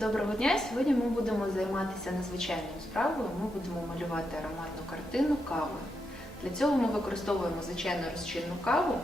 Доброго дня! Сьогодні ми будемо займатися незвичайною справою. Ми будемо малювати ароматну картину кави. Для цього ми використовуємо звичайну розчинну каву.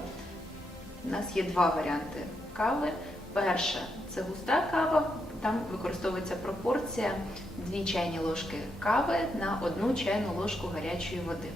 У нас є два варіанти кави. Перша це густа кава, там використовується пропорція 2 чайні ложки кави на 1 чайну ложку гарячої води.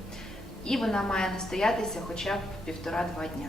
І вона має настоятися хоча б півтора-два дня.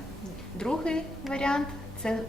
Другий варіант це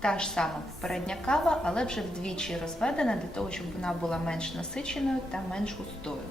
та ж сама передня кава, але вже вдвічі розведена для того, щоб вона була менш насиченою та менш густою.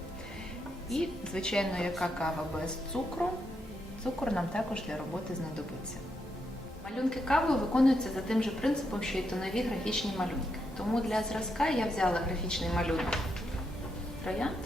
І, звичайно, яка кава без цукру, цукор нам також для роботи знадобиться. Малюнки кави виконуються за тим же принципом, що й тонові графічні малюнки. Тому для зразка я взяла графічний малюнок троянд.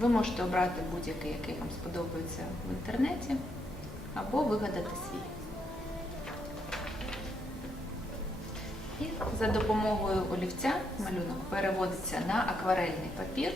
Ви можете обрати будь-який, який вам сподобається в інтернеті, або вигадати свій. За допомогою олівця малюнок переводиться на акварельний папір,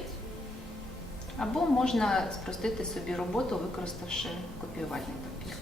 або можна спростити собі роботу, використавши копіювальний папір.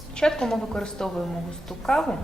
Спочатку ми використовуємо густу каву.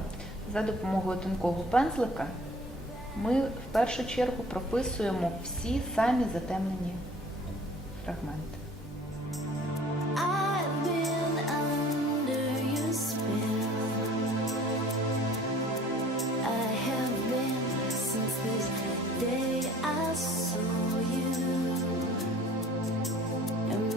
За допомогою тонкого пензлика ми в першу чергу прописуємо всі самі затемнені фрагменти.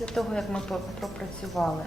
Після того, як ми пропрацювали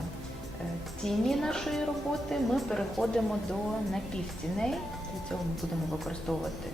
е, тіні нашої роботи, ми переходимо до напівстіней. Для цього ми будемо використовувати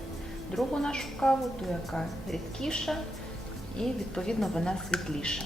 другу нашу каву, ту, яка рідкіша, і відповідно вона світліша.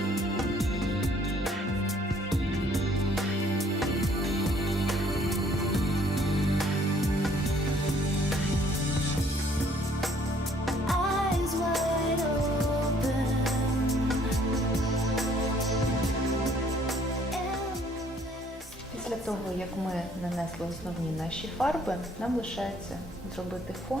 Після того, як ми нанесли основні наші фарби, нам лишається зробити фон.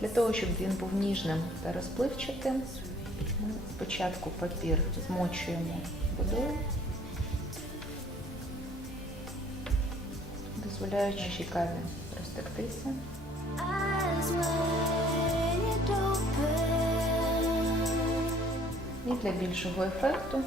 Для того, щоб він був ніжним та розпливчатим, ми спочатку папір змочуємо водою, дозволяючи нашій каві розтектися. І для більшого ефекту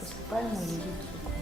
посипаємо її цукром.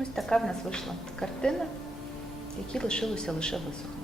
Ось така в нас вийшла картина, якій лишилося лише висохнути.